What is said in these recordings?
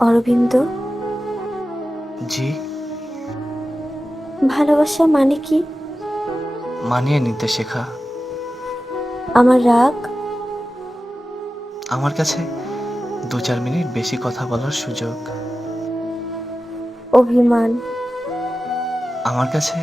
অরবিন্দ। জি। ভালোবাসা মানে কি? মানিয়ে নিতে শেখা। আমার রাগ? আমার কাছে দু চার মিনিট বেশি কথা বলার সুযোগ। অভিমান? আমার কাছে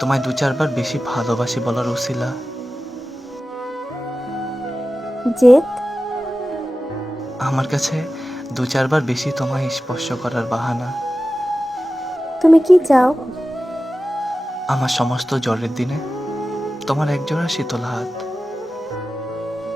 তোমায় দু চারবার বেশি ভালোবাসি বলার উসিলা। জেদ? আমার কাছে দু চারবার বেশি তোমায় স্পর্শ করার বাহানা। তুমি কি চাও? আমার সমস্ত জ্বরের দিনে তোমার একজোড়া শীতল হাত।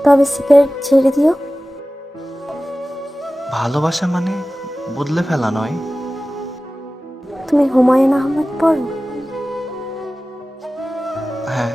তবে সিগারেট ছেড়ে দিও। ভালোবাসা মানে বদলে ফেলা নয়। তুমি হুমায়ুন আহমেদ পড়ো? হ্যাঁ।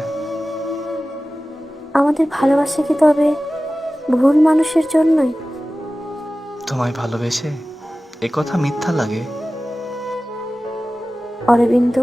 আমাদের ভালোবাসা কি তবে ভুল মানুষের জন্যই? তোমায় ভালোবেসে এ কথা মিথ্যা লাগে। অরবিন্দ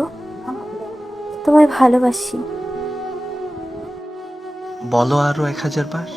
তোমায় ভালোবাসি। বলো আরও এক হাজার বার।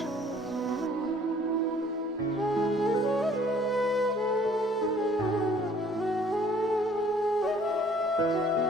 thank you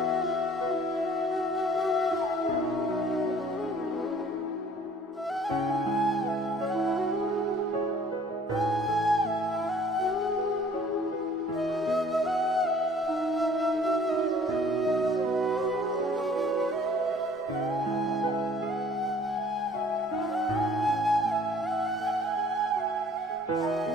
you.